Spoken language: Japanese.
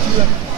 9